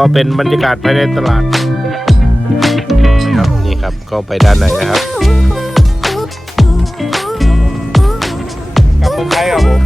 ก็เป็นบรรยากาศภายในตลาดครับนี่ครับก็ไปด้านในนะครับกลับเมืองไทยครับผม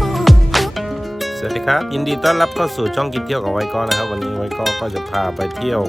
สวัสดีครับ ยินดีต้อนรับเข้าสู่ช่องกินเที่ยวกับไวก้อนะครับ วันนี้ไวก้อก็จะพาไปเที่ยว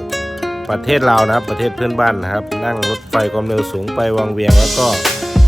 ประเทศลาวนะครับ ประเทศเพื่อนบ้านนะครับ นั่งรถไฟความเร็วสูงไปวังเวียง แล้วก็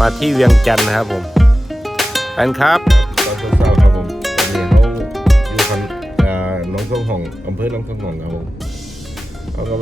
มาที่เวียงจันทร์นะครับผมอันครับ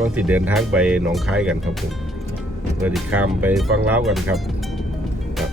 ลังติดเดินทางไปหนองคายกันครับผมเพื่อที่ข้ามไปฟังเล้าวกันครับครับ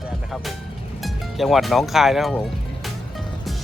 แดนนะครับผมจังหวัดหนองคายนะครับผม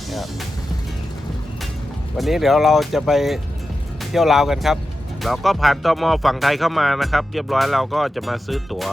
นะครับวันนี้เดี๋ยวเราจะไปเที่ยวลาวกันครับ เราก็ผ่านตมฝั่งไทยเข้ามานะครับ เรียบร้อยเราก็จะมาซื้อตั๋ว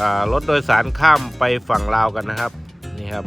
อ่ารถโดยสารข้าม ไปฝั่งลาวกันนะครับนี่ครับ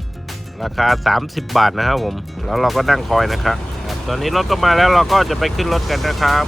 ราคา 30 บาทนะครับผมแล้วเราก็นั่งคอยนะครับครับตอนนี้รถก็มาแล้วเราก็จะไปขึ้นรถกันนะครับ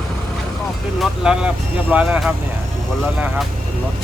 ก็ขึ้นรถแล้วครับเรียบร้อยแล้วนะครับเนี่ยอยู่บนรถแล้วนะครับบนรถ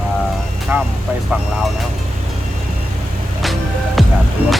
อ่าข้ามไปฝั่งลาวแล้วการรถ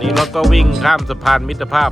นี้รถก็วิ่งข้ามสะพานมิตรภาพ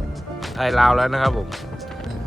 ไทยลาวแล้วนะครับผม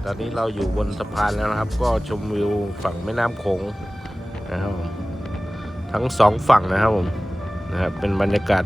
ตอนนี้เราอยู่บนสะพานแล้วนะครับ ก็ชมวิวฝั่งแม่น้ำโขงนะครับผมทั้งสองฝั่งนะครับผมนะครับเป็นบรรยากาศ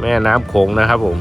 แม่น้ำโขงนะครับผม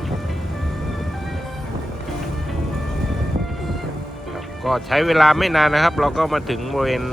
ครับก็ใช้เวลาไม่นานนะครับ เราก็มาถึงบริเวณ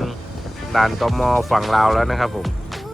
ด่านตมฝั่งลาวแล้วนะครับผม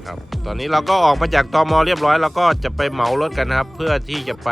ครับตอนนี้เราก็ออกมาจากตมเรียบร้อยเราก็จะไปเหมารถกันนะครับ เพื่อที่จะไป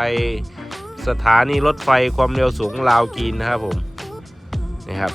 สถานีรถไฟความเร็วสูงลาวกีนนะครับผม นี่ครับ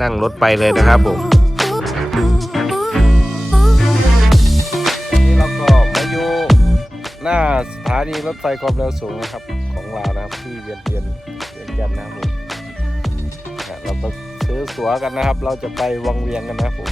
นั่งรถไปเลยนะครับผมนี่เราก็มาอยู่หน้าสถานีรถไฟความเร็วสูงนะครับ ของลาวนะครับที่เวียนเทียนเวียนจันทร์นะครับผมนะเราไปซื้อสัวกันนะครับ เราจะไปวังเวียงกันนะครับผม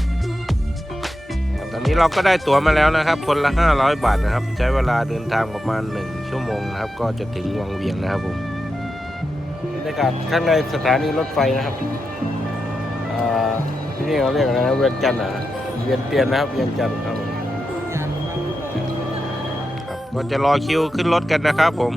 ตอนนี้เราก็ได้ตั๋วมาแล้วนะครับ คนละ 500 บาทนะครับ ใช้เวลาเดินทางประมาณ 1 ชั่วโมงนะครับ ก็จะถึงวังเวียงนะครับผม ยากาศข้างในสถานีรถไฟนะครับอ่าที่นี่เขาเรียกอะไรนะเวียงจันทร์นะเวียนเตียนนะครับเวียงจันทร์ครับผมครับก็จะรอคิวขึ้นรถกันนะครับ ผม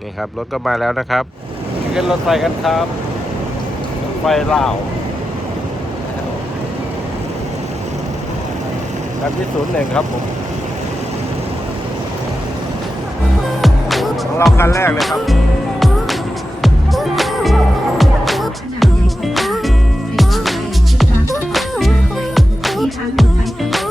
นี่ครับรถก็มาแล้วนะครับขึ้นรถไฟกันครับไฟลาวคันที่ศูนย์หนึ่งครับผมของเราคันแรกเลยครับ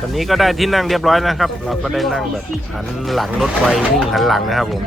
ตอนนี้ก็ได้ที่นั่งเรียบร้อยนะครับ เราก็ได้นั่งแบบหันหลังรถไฟวิ่งหันหลังนะครับผม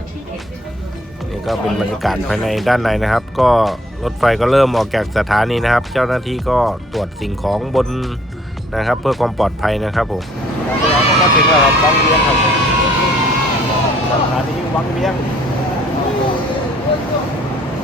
นี่ก็เป็นบรรยากาศภายในด้านในนะครับ ก็รถไฟก็เริ่มออกจากสถานีนะครับ เจ้าหน้าที่ก็ตรวจสิ่งของบนนะครับ เพื่อความปลอดภัยนะครับผม ก็ถึงแล้วครับวังเวียงครับ วังเวียง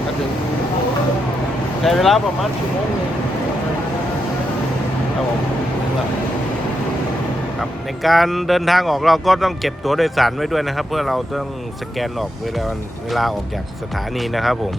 ก็ถึงใช้เวลาประมาณชั่วโมงหนึงครับผมถึงแล้วครับในการเดินทางออกเราก็ต้องเก็บตั๋วโดยสารไว้ด้วยนะครับ เพื่อเราต้องสแกนออกเวลาเวลาออกจากสถานีนะครับผม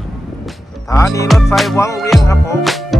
สถานีรถไฟวังเวียงครับผม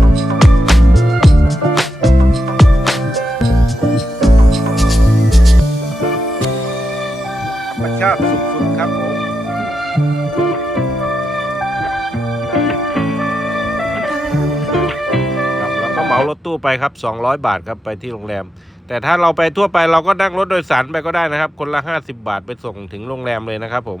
ารถตู้ไปครับ 200 บาทครับไปที่โรงแรม แต่ถ้าเราไปทั่วไปเราก็นั่งรถโดยสารไปก็ได้นะครับ คนละ 50 บาทไปส่งถึงโรงแรมเลยนะครับผม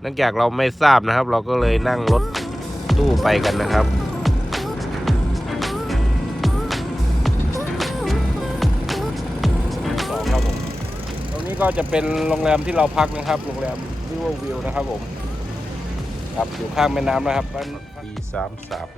เนื่องจากเราไม่ทราบนะครับ เราก็เลยนั่งรถตู้ไปกันนะครับสองครับผมตรงนี้ก็จะเป็นโรงแรมที่เราพักนะครับ โรงแรมวิววิวนะครับผมครับอยู่ข้างแม่น้ำนะครับปีสามสาม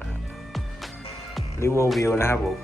ริเวอร์วิวนะครับผม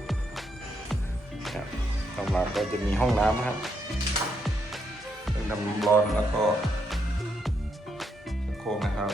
ครับเข้ามาก็จะมีห้องน้ำครับเป็นน้ำร้อนแล้วก็ชักโครกนะครับ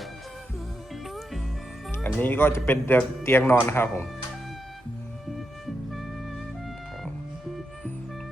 อันนี้ก็จะเป็นเตียงนอนนะครับผม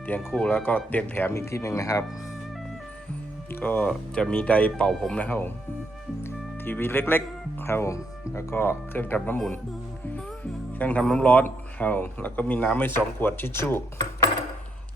เตียงคู่แล้วก็เตียงแถมอีกที่หนึ่งนะครับ ก็จะมีไดร์เป่าผมนะครับผม ทีวีเล็กๆครับผม แล้วก็เครื่องทำน้ำมุน เครื่องทำน้ำร้อนครับผมแล้วก็มีน้ำให้สองขวดทิชชู่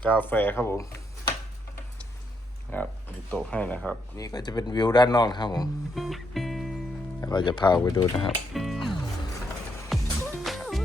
กาแฟครับผมครับมีโต๊ะให้นะครับ นี่ก็จะเป็นวิวด้านนอกครับผมเราจะพาไปดูนะครับ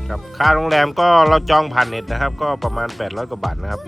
ครับค่าโรงแรมก็เราจองผ่านเน็ตนะครับ ก็ประมาณ 800กว่าบาทนะครับ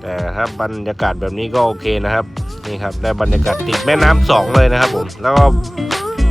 แต่ถ้าบรรยากาศแบบนี้ก็โอเคนะครับ นี่ครับได้บรรยากาศติดแม่น้ำสองเลยนะครับผมแล้วก็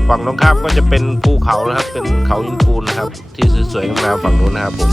ฝั่งตรงข้ามก็จะเป็นภูเขานะครับ เป็นเขาหินปูนนะครับ ที่สวยๆงามๆฝั่งนู้นนะครับผม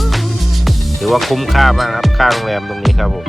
ถือว่าคุ้มค่ามากครับค่าโรงแรมตรงนี้ครับผม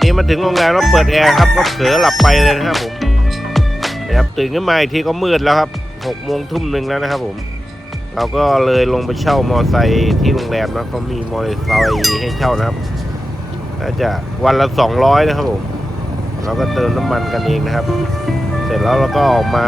นี่มาถึงโรงแรมแล้วเปิดแอร์ครับก็เผลอหลับไปเลยนะครับผมนะครับตื่นขึ้นมาอีกทีก็มืดแล้วครับหกโมงทุ่มหนึ่งแล้วนะครับผมเราก็เลยลงไปเช่ามอไซค์ที่โรงแรมนะเขามีมอเตอร์ไซค์ให้เช่านะครับน่าจะวันละสองร้อยนะครับผมเราก็เติมน้ำมันกันเองนะครับ เสร็จแล้วเราก็ออกมา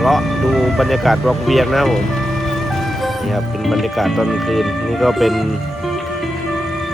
เลาะดูบรรยากาศวังเวียงนะผมนี่ครับเป็นบรรยากาศตอนคืนนี่ก็เป็น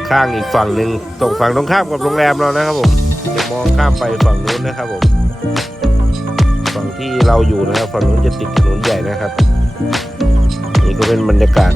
ข้างอีกฝั่งหนึ่งตรงฝั่งตรงข้ามกับโรงแรมเรานะครับผมจะมองข้ามไปฝั่งนู้นนะครับผมฝั่งที่เราอยู่นะครับฝั่งนู้นจะติดถนนใหญ่นะครับ นี่ก็เป็นบรรยากาศ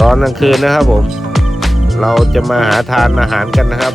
ตอนกลางคืนนะครับผม เราจะมาหาทานอาหารกันนะครับ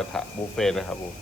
กระทะบุฟเฟ่นะครับผม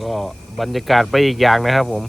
ก็บรรยากาศไปอีกอย่างนะครับผม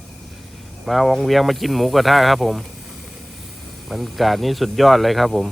มาวังเวียงมากินหมูกระทะครับผมบรรยากาศนี้สุดยอดเลยครับผม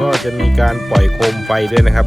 ก็จะมีการปล่อยโคมไฟด้วยนะครับ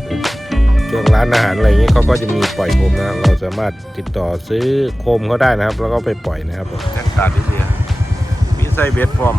ช่วงร้านอาหารอะไรอย่างนี้เขาก็จะมีปล่อยโคมนะเราสามารถติดต่อซื้อโคมเขาได้นะครับ แล้วก็ไปปล่อยนะครับผมแทงการที่เดียมีไส้เบสพร้อม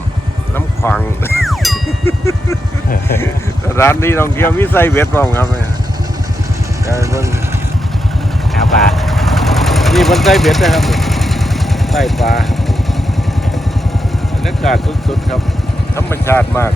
น้ำขวาง ร้านนี้ต้องเที่ยวมีไส้เบสพร้อมครับเนี่ยได้เบิ่งเอาปลานี่มันไส้เบสนะครับผมไส้ปลาบรรยากาศสุดๆครับธรรมชาติมาก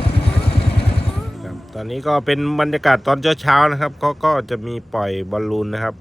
ครับตอนนี้ก็เป็นบรรยากาศตอนเช้าๆนะครับ ก็ก็จะมีปล่อยบอลลูนนะครับ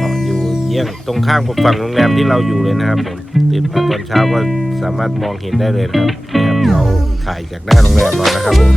ก็อยู่เยี่ยงตรงข้ามกับฝั่งโรงแรมที่เราอยู่เลยนะครับผมตื่นมาตอนเช้าก็สามารถมองเห็นได้เลยนะครับนี่ครับเรา ถ่ายจากหน้าโรงแรมเรานะครับผม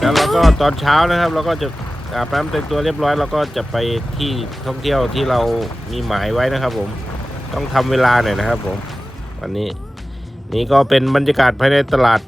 แล้วเราก็ตอนเช้านะครับ เราก็จะอาบน้ำแต่งตัวเรียบร้อยเราก็จะไปที่ท่องเที่ยวที่เรามีหมายไว้นะครับ ผมต้องทำเวลาหน่อยนะครับ ผมวันนี้นี่ก็เป็นบรรยากาศภายในตลาด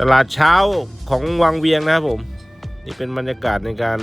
ตลาดเช้าของวังเวียงนะครับผม นี่เป็นบรรยากาศในการ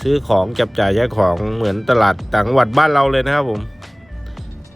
ซื้อของจับจ่ายใช้ของเหมือนตลาดต่างจังหวัดบ้านเราเลยนะครับผม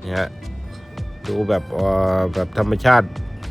นี่ฮะ ดูแบบเอ่อแบบธรรมชาติ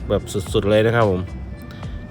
แบบสุดๆเลยนะครับผม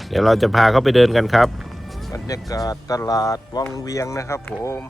เดี๋ยวเราจะพาเข้าไปเดินกันครับ บรรยากาศตลาดวังเวียงนะครับผม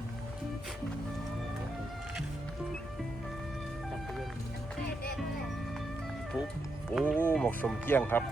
ปุ๊บโอ้หมกสมเกี้ยงครับ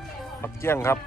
หมักเกี้ยงครับ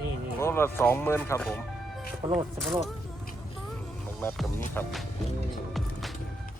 นี่นี่รถละสองหมื่นครับผมสับปะรดสับปะรดมักนัดกับนี้ครับ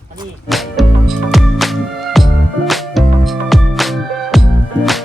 อันนี้ บ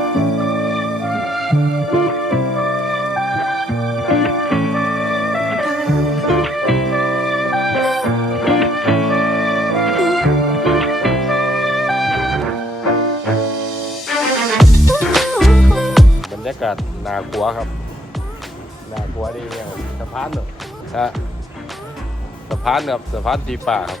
ครับสะพานตีป่าครับ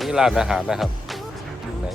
นี่ร้านอาหารนะครับไหน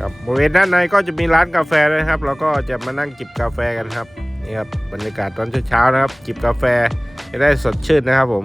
ครับบริเวณด้านในก็จะมีร้านกาแฟนะครับเราก็จะมานั่งจิบกาแฟกันครับนี่ครับบรรยากาศตอนเช้าๆนะครับ จิบกาแฟจะได้สดชื่นนะครับผม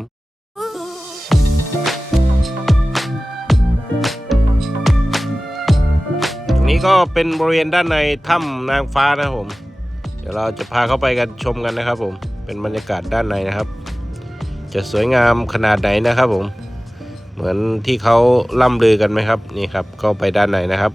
นี้ก็เป็นบริเวณด้านในถ้ำนางฟ้านะครับผม เดี๋ยวเราจะพาเข้าไปกันชมกันนะครับ ผมเป็นบรรยากาศด้านในนะครับ จะสวยงามขนาดไหนนะครับ ผม เหมือนที่เขาล่ำลือกันไหมครับ นี่ครับเข้าไปด้านในนะครับ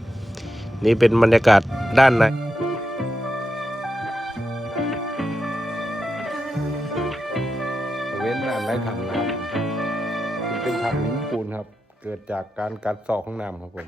นี่เป็นบรรยากาศด้านในเว้นน้ำไม่ทำนะครับเป็นถังหินปูนครับ เกิดจากการกัดเซอกของน้ำครับผม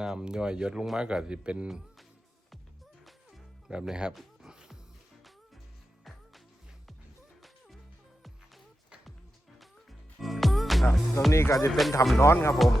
น้ำย่อยยดลงมาก็สิเป็น แบบนี้ครับอะตรงนี้ก็จะเป็นถ้ำน้อนครับผม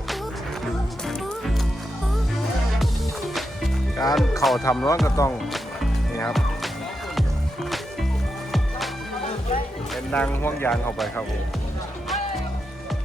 การเข่าถ้ำน้อนก็ต้องนี่ครับ เป็นดังห่วงยางเข้าไปครับผม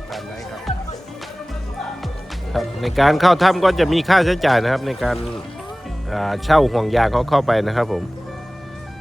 ด้านไหนครับครับในการเข้าถ้ำก็จะมีค่าใช้จ่ายนะครับในการอ่า เช่าห่วงยางเขาเข้าไปนะครับ ผม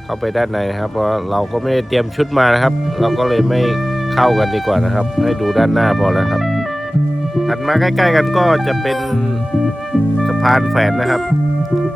เข้าไปด้านในนะครับเพราะเราก็ไม่ได้เตรียมชุดมานะครับ เราก็เลยไม่เข้ากันดีกว่านะครับ ให้ดูด้านหน้าพอแล้วครับถัดมาใกล้ ๆ กันก็จะเป็นสะพานแฝดนะครับ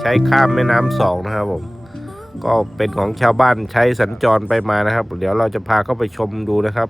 ใช้ข้ามแม่น้ำสองนะครับผมก็เป็นของชาวบ้านใช้สัญจรไปมานะครับ เดี๋ยวเราจะพาเข้าไปชมดูนะครับ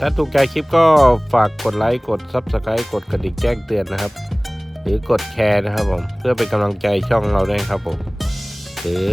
ถ้าถูกใจคลิปก็ฝากกดไลค์กด Subscribe กดกระดิ่งแจ้งเตือนนะครับ หรือกดแชร์นะครับผมเพื่อเป็นกำลังใจช่องเราด้วยครับผมหรือ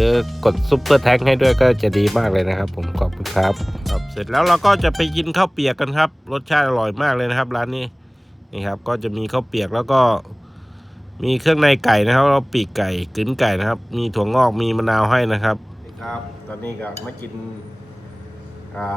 กดซุปเปอร์แท็กให้ด้วยก็จะดีมากเลยนะครับ ผมขอบคุณครับครับ เสร็จแล้วเราก็จะไปกินข้าวเปียกกันครับ รสชาติอร่อยมากเลยนะครับ ร้านนี้นี่ครับ ก็จะมีข้าวเปียกแล้วก็ มีเครื่องในไก่นะครับแล้วปีกไก่กึ๋นไก่นะครับ มีถั่วงอกมีมะนาวให้นะครับครับ ตอนนี้ก็มากินอ่า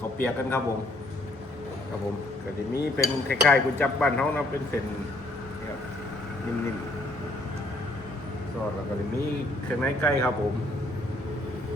ข้าวเปียกกันครับผม ครับผมก็จะมีเป็นคล้ายๆกุญจับบ้านเขานะเป็นเส้นนะครับนิ่มๆซอสแล้วก็จะมีเครื่องในไก่ครับผม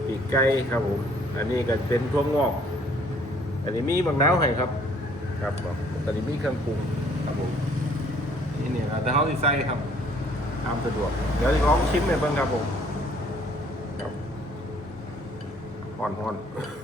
ปีกไก่ครับผม อันนี้ก็เป็นทั่วงอก อันนี้มีบางน้าวให้ครับ ครับผมอันนี้มีเครื่องปรุงครับผมนี่เนี่ยครับแต่เขาสิใส่ครับตามสะดวก เดี๋ยวลองชิมหน่อยบ้างครับผมครับอ่อนๆ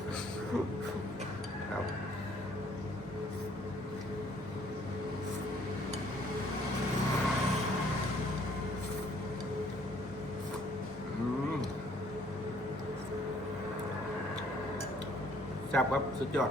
สุดยอด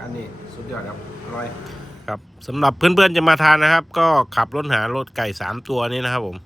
อันนี้สุดยอดครับอร่อยครับสำหรับเพื่อนๆจะมาทานนะครับ ก็ขับรถหารถไก่สามตัวนี้นะครับ ผม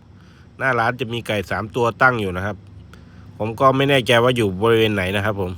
หน้าร้านจะมีไก่สามตัวตั้งอยู่นะครับ ผมก็ไม่แน่ใจว่าอยู่บริเวณไหนนะครับ ผม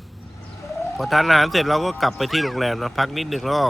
พอทานอาหารเสร็จเราก็กลับไปที่โรงแรมนะพักนิดนึงแล้วก็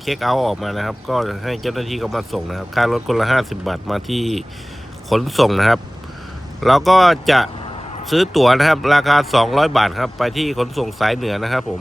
เช็คเอาท์ออกมานะครับ ก็ให้เจ้าหน้าที่เขามาส่งนะครับ ค่ารถคนละห้าสิบบาทมาที่ขนส่งนะครับเราก็จะซื้อตั๋วนะครับ ราคา 200 บาทครับ ไปที่ขนส่งสายเหนือนะครับผม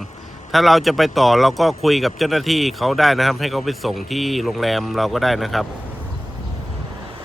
ถ้าเราจะไปต่อเราก็คุยกับเจ้าหน้าที่เขาได้นะครับ ให้เขาไปส่งที่โรงแรมเราก็ได้นะครับ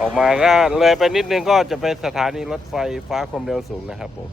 ออกมาก็เลยไปนิดนึงก็จะไปสถานีรถไฟฟ้าความเร็วสูงนะครับผม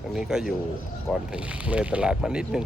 ตรงนี้ก็อยู่ก่อนถึงเลยตลาดมานิดนึง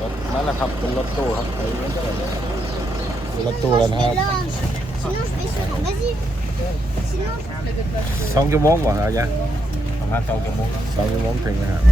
รถมาแหล้วครับเป็นรถตู้ครับไปเว้นเท่าไหร่เป็นรถตู้แล้วนะครับสองชั่วโมงกว่าครับยะประมาณสองชั่วโมงสองชั่วโมงถึงนะครับ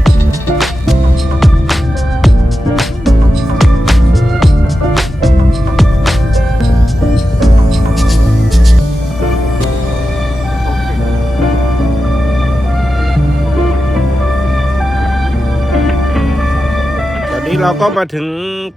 เราก็มาถึง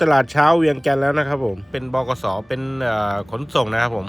ตลาดเช้าเวียงจันทร์แล้วนะครับผม เป็นบกสเป็นขนส่งนะครับผม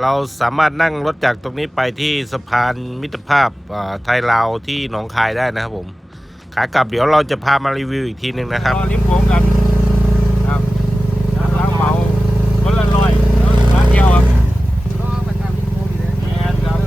เราสามารถนั่งรถจากตรงนี้ไปที่สะพานมิตรภาพไทยลาวที่หนองคายได้นะครับผม ขากลับเดี๋ยวเราจะพามารีวิวอีกทีหนึ่งนะครับริมโขงกันครับร้านเมาคนละร้อยร้านเดียวครับแม่นครับ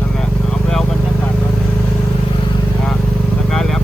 นั่นแหละเอาไปเอาบรรยากาศก่อนอะราคาแล้ว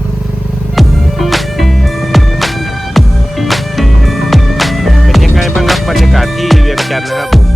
เป็นยังไงบ้างครับบรรยากาศที่เวียงจันทร์นะครับผม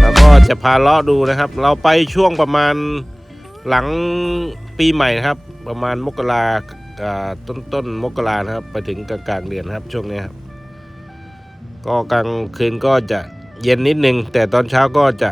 แล้วก็จะพาเลาะดูนะครับ เราไปช่วงประมาณ หลังปีใหม่นะครับ ประมาณมกราต้นต้นมกรานะครับ ไปถึงกลางกลางเดือนครับ ช่วงนี้ครับ ก็กลางคืนก็จะเย็นนิดนึง แต่ตอนเช้าก็จะ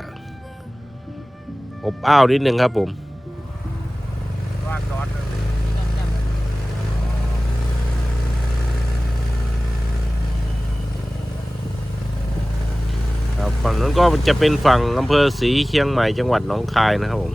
อบอ้าวนิดนึงครับผมครับฝั่งนั้นก็จะเป็นฝั่งอำเภอศรีเชียงใหม่จังหวัดหนองคายนะครับผม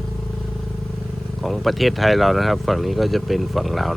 ของประเทศไทยเรานะครับ ฝั่งนี้ก็จะเป็นฝั่งลาว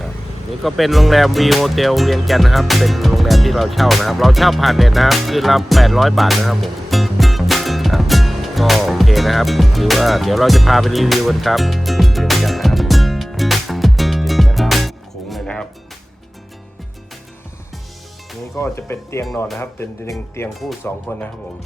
ครับนี่ก็เป็นโรงแรมวีโฮเทลเวียงจันทร์นะครับ เป็นโรงแรมที่เราเช่านะครับ เราเช่าผ่านเน็ตนะครับคือละ800 บาทนะครับผมก็โอเคนะครับถือว่าเดี๋ยวเราจะพาไปรีวิวกันครับเวียงจันทร์นะครับติดแม่น้ำโขงเลยนะครับนี่ก็จะเป็นเตียงนอนนะครับ เป็นเตียงเตียงคู่สองคนนะครับผม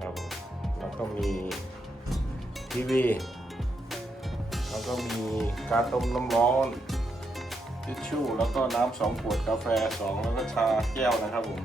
ครับผมแล้วก็มี ทีวี แล้วก็มีกาต้มน้ำร้อนทิชชู่แล้วก็น้ำสองขวดกาแฟสองแล้วก็ชาแก้วนะครับผม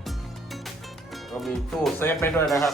ก็มีตู้เซฟให้ด้วยนะครับ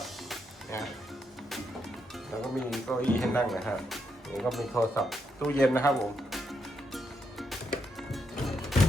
เนี่ยแล้วก็มีเก้าอี้ให้นั่งนะครับแล้วก็มีโทรศัพท์ตู้เย็นนะครับผม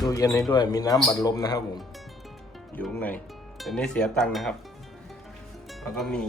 ตู้เย็นให้ด้วยมีน้ำบัดลมนะครับผมอยู่ข้างในแต่นี่เสียตังค์นะครับ แล้วก็มี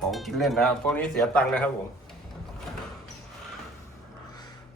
ของกินเล่นนะครับพวกนี้เสียตังค์นะครับผม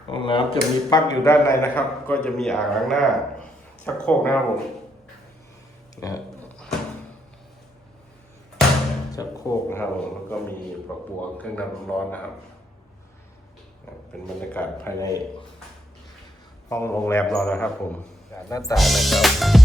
ห้องน้ำจะมีปลั๊กอยู่ด้านในนะครับ ก็จะมีอ่างล้างหน้าชักโครกนะครับผมนะฮะชักโครกนะครับผมแล้วก็มีฝักบัวเครื่องทำร้อนนะครับ เป็นบรรยากาศภายในห้องโรงแรมเรานะครับผมหน้าต่างนะครับ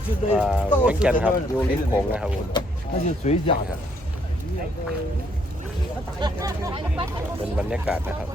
อ่าเวียงจันทร์ครับอยู่ริมโขงนะครับผม 那是水饺的。 เป็นบรรยากาศนะครับ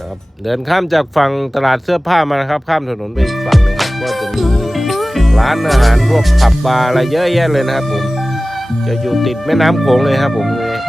ครับ เดินข้ามจากฝั่งตลาดเสื้อผ้ามานะครับ ข้ามถนนไปอีกฝั่งหนึงครับ ก็จะมีร้านอาหารพวกผับบาร์อะไรเยอะแยะเลยนะครับ ผม จะอยู่ติดแม่น้ำโขงเลยครับ ผมเลยนะ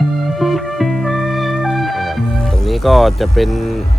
ครับตรงนี้ก็จะเป็นเอ่ออ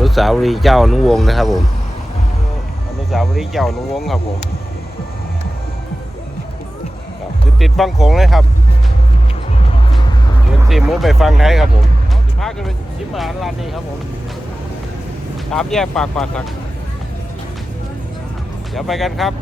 นุสาวรีย์เจ้าอนุวงศ์นะครับผมอนุสาวรีย์เจ้าอนุวงศ์ครับผมครับติดติดฟังโขงเลยครับยืนสี่มือไปฟังไทยครับผมสิพากันไปชิมอาหารร้านนี้ครับผมตามแยกปากปากสักเดี๋ยวไปกันครับ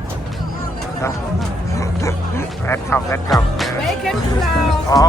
แวดขับแวดขับ Welcome to Laos. อ๋อ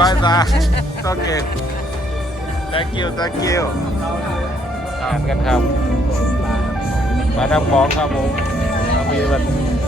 ร้อยตาโอเค thank you thank you อ่านกันครับ มาทำของครับผมเอามีแบบ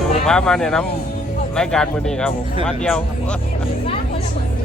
คุณพามาเนี่ยน้ำรายการมือนี้ครับผมมาเดียว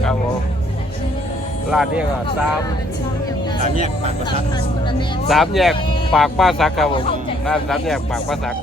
ครับผมร้านนี้ก็สามสามแยกปากประสักสามแยกปากป้าสักครับผมร้านสามแยกปากป้าสัก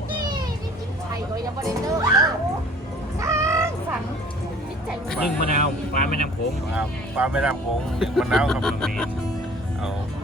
นึ่งมะนาวปลาแม่น้ำโขงครับปลาแม่น้ำโขงมะนาวครับตรงนี้เอากระ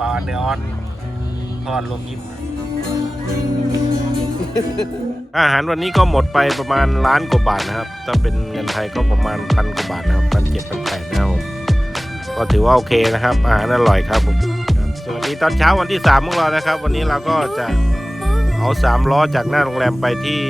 ปลาเนออนทอดรวมยิ้มอาหารวันนี้ก็หมดไปประมาณล้านกว่าบาทนะครับ ถ้าเป็นเงินไทยก็ประมาณพันกว่าบาทนะครับพันเจ็ดพันแปดนะครับผมก็ถือว่าโอเคนะครับ อาหารอร่อยครับผมครับสวัสดีตอนเช้าวันที่สามของเรานะครับ วันนี้เราก็จะเอาสามล้อจากหน้าโรงแรมไปที่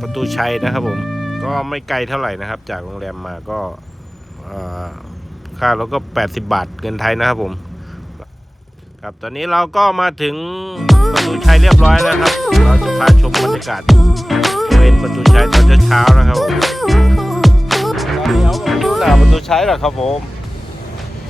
ประตูชัยนะครับผมก็ไม่ไกลเท่าไหร่นะครับ จากโรงแรมมาก็อ่าค่ารถก็ 80 บาทเงินไทยนะครับผม ครับตอนนี้เราก็มาถึงประตูชัยเรียบร้อยแล้วครับ เราจะพาชมบรรยากาศบริเวณประตูชัยตอนเช้าๆนะครับผมตอนนี้เราก็อยู่หน้าประตูชัยแล้วครับผม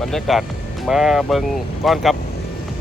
บรรยากาศมาเบิงก้อนกับ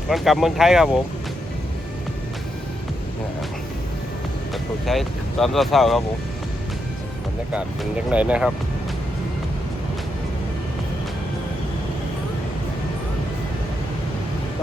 ก้อนกับเมืองไทยครับผมประตูชัยตอนเช้าๆครับผมบรรยากาศเป็นยังไงนะครับ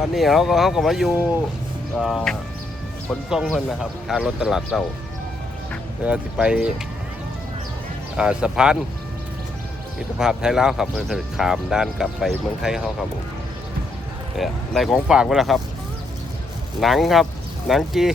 ตอนนี้เขาก็เขาก็มาอยู่ขนส่งเพิ่นนะครับ ทางรถตลาดเต้าเพื่อที่ไปสะพานมิตรภาพไทยลาวครับเพื่อจะขามด้านกลับไปเมืองไทยเขาครับผมเนี่ยได้ของฝากไว้แล้วครับ หนังครับ หนังจี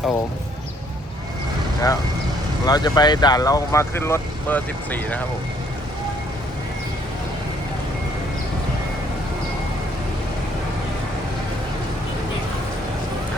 ครับผมแล้วเราจะไปด่านเรามาขึ้นรถเบอร์ 14 นะครับผม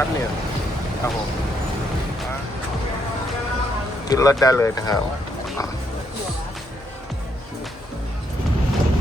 คันเนี่ยครับผมขึ้นรถได้เลยนะครับ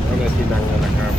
ก็เลยที่นั่งกันนะครับ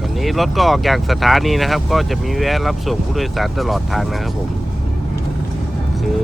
ตอนนี้รถก็ออกจากสถานีนะครับ ก็จะมีแวะรับส่งผู้โดยสารตลอดทางนะครับผม คือ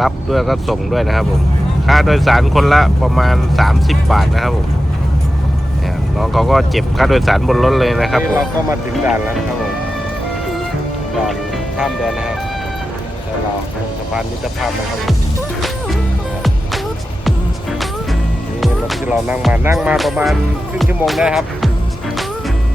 รับด้วยก็ส่งด้วยนะครับผม ค่าโดยสารคนละประมาณ 30 บาทนะครับผมเนี่ยน้องเขาก็เจ็บค่าโดยสารบนรถเลยนะครับผมเราก็มาถึงด่านแล้วนะครับผมด่านข้ามแดนนะครับแล้วเราสะพานมิตรภาพนะครับผมนี่รถที่เรานั่งมานั่งมาประมาณครึ่งชั่วโมงได้ครับ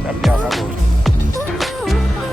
แบบเดียวครับผม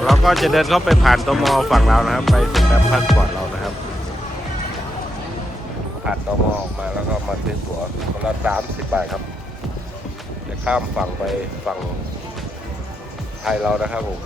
เราก็จะเดินเข้าไปผ่านตมฝั่งเรานะครับ ไปสแตมป์พาสปอร์ตเรานะครับ ผ่านตมออกมาแล้วก็มาซื้อตั๋วคนละสามสิบบาทครับจะ ข้ามฝั่งไปฝั่งไทยเรานะครับผม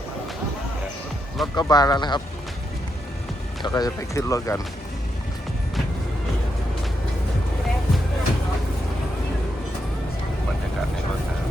รถก็มาแล้วนะครับเราก็จะไปขึ้นรถกันบรรยากาศในรถนะครับ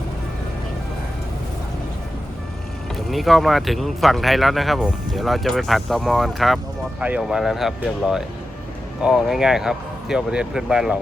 ตรงนี้ก็มาถึงฝั่งไทยแล้วนะครับผม เดี๋ยวเราจะไปผ่านตมกันครับตมไทยออกมาแล้วนะครับ เรียบร้อยก็ง่าย ๆ ครับ เที่ยวประเทศเพื่อนบ้านเรา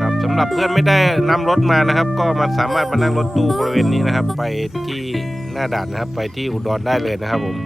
ครับสำหรับเพื่อนไม่ได้นำรถมานะครับ ก็มาสามารถมานั่งรถตู้บริเวณนี้นะครับ ไปที่หน้าด่านนะครับ ไปที่อุดรได้เลยนะครับผม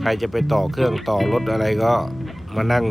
ใครจะไปต่อเครื่องต่อรถอะไรก็มานั่ง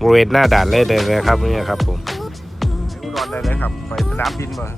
บริเวณหน้าด่านเลยเลยนะครับนี่ครับผมไปอุดรได้เลยครับ ไปสนามบินมา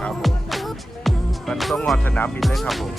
ครับผมมันต้องงอดสนามบินเลยครับผม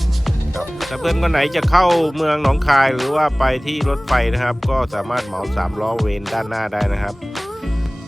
ครับถ้าเพื่อนคนไหนจะเข้าเมืองหนองคายหรือว่าไปที่รถไฟนะครับ ก็สามารถเหมาสามล้อเวนด้านหน้าได้นะครับ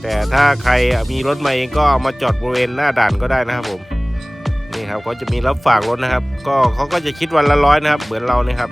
แต่ถ้าใครมีรถมาเองก็มาจอดบริเวณหน้าด่านก็ได้นะครับผมนี่ครับเขาจะมีรับฝากรถนะครับ ก็เขาก็จะคิดวันละร้อยนะครับ เหมือนเรานี่ครับ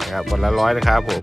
นะครับวันละร้อยนะครับผม